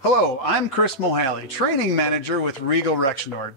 Hello, I'm Chris Mulhally, Training Manager with Regal Rexnord.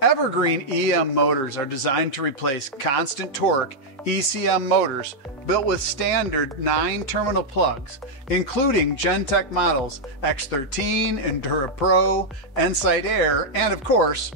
Evergreen EM motors are designed to replace constant torque ECM motors built with standard nine terminal plugs, including Genteq models X13, Endura Pro, Ensight Air, and of course,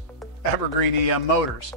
Evergreen EM motors.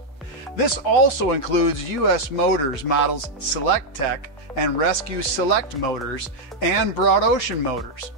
This also includes US Motors models Select-Tech and Rescue Select motors and Broad Ocean motors.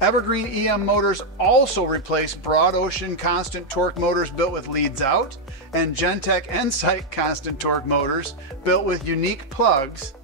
Evergreen EM motors also replace Broad Ocean constant torque motors built with leads out and Genteq Ensight constant torque motors built with unique plugs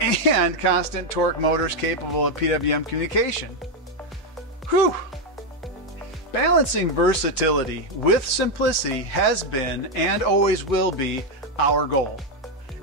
and constant torque motors capable of PWM communication. Whew! Balancing versatility with simplicity has been and always will be our goal.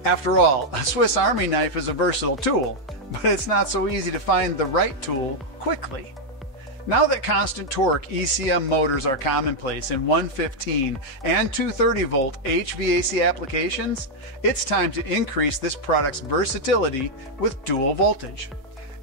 After all, a Swiss Army knife is a versatile tool, but it's not so easy to find the right tool quickly. Now that constant torque ECM motors are commonplace in 115 and 230 volt HVAC applications, it's time to increase this product's versatility with dual voltage.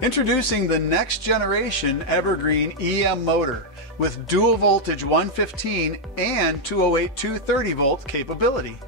Introducing the next generation Evergreen EM motor with dual voltage 115 and 208 230 volt capability.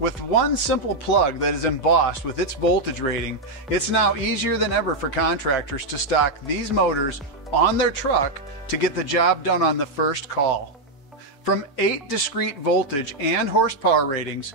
With one simple plug that is embossed with its voltage rating, it's now easier than ever for contractors to stock these motors on their truck to get the job done on the first call. From 8 discrete voltage and horsepower ratings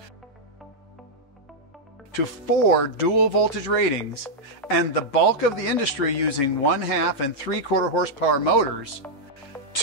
to 4 dual voltage ratings, and the bulk of the industry using 1 half and 3 quarter horsepower motors,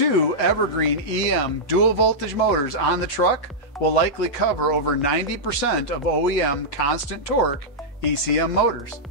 two Evergreen EM dual voltage motors on the truck will likely cover over 90% of OEM constant torque ECM motors.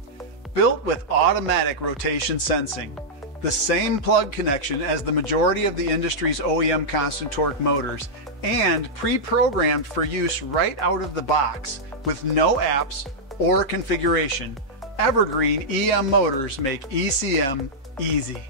Built with automatic rotation sensing, the same plug connection as the majority of the industry's OEM constant torque motors, and pre-programmed for use right out of the box with no apps or configuration, Evergreen EM motors make ECM easy.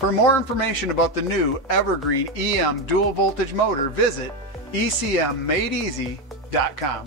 For more information about the new Evergreen EM dual voltage motor, visit ecmmadeeasy.com.